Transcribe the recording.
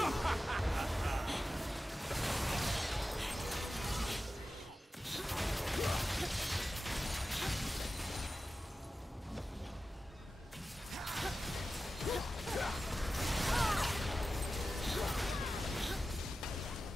Ha ha ha!